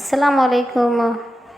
আসসালামু আলাইকুম।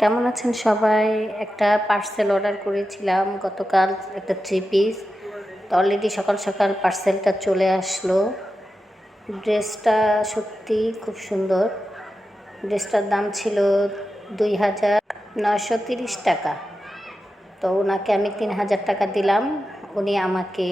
কেমন আছেন সবাই? একটা পার্সেল অর্ডার করেছিলাম, গতকাল একটা থ্রি পিস তো অলরেডি সকাল সকাল পার্সেলটা চলে আসলো। ড্রেসটা সত্যি খুব সুন্দর। ড্রেসটার দাম ছিল দুই হাজার নয়শো তিরিশ টাকা। তো ওনাকে আমি তিন হাজার টাকা দিলাম। উনি আমাকে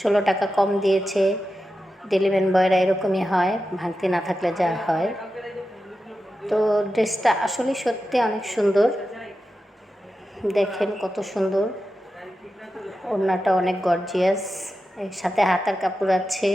ষোলো টাকা কম দিয়েছে। ডেলিভারি বয়রা এরকমই হয়, ভাঙতি না থাকলে যা হয়। তো ড্রেসটা আসলে সত্যি অনেক সুন্দর। দেখেন কত সুন্দর। ওড়নাটা অনেক গর্জিয়াস এর সাথে হাতার কাপড় আছে।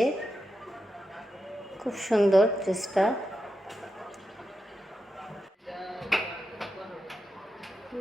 খুব সুন্দর ড্রেসটা।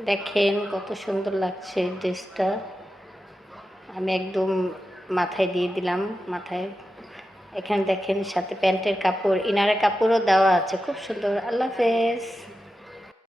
দেখেন কত সুন্দর লাগছে ড্রেসটা। আমি একদম মাথায় দিয়ে দিলাম, মাথায়। এখানে দেখেন সাথে প্যান্টের কাপড় ইনারের কাপড়ও দেওয়া আছে। খুব সুন্দর। আল্লাহ হাফেজ।